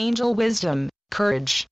Angel Wisdom, Courage.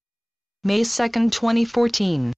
May 2, 2014.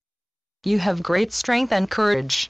You have great strength and courage.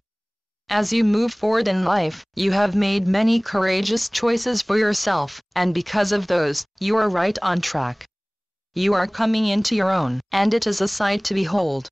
As you move forward in life, you have made many courageous choices for yourself, and because of those, you are right on track. You are coming into your own, and it is a sight to behold.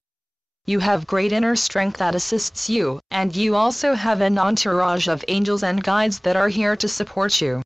You have great inner strength that assists you, and you also have an entourage of angels and guides that are here to support you.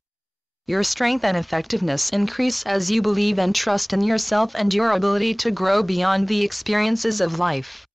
Your strength and effectiveness increase as you believe and trust in yourself and your ability to grow beyond the experiences of life.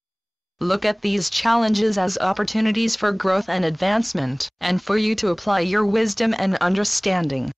Look at these challenges as opportunities for growth and advancement, and for you to apply your wisdom and understanding.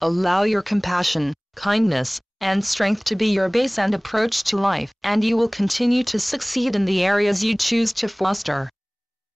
Allow your compassion, kindness, and strength to be your base and approach to life, and you will continue to succeed in the areas you choose to foster.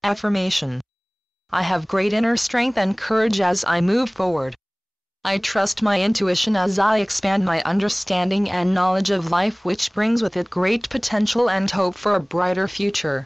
Affirmation I have great inner strength and courage as I move forward. I trust my intuition as I expand my understanding and knowledge of life which brings with it great potential and hope for a brighter future.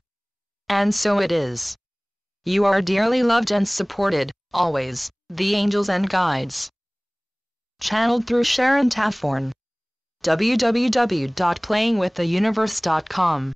And so it is. You are dearly loved and supported, always, the angels and guides. Channeled through Sharon Taphorn. www.playingwiththeuniverse.com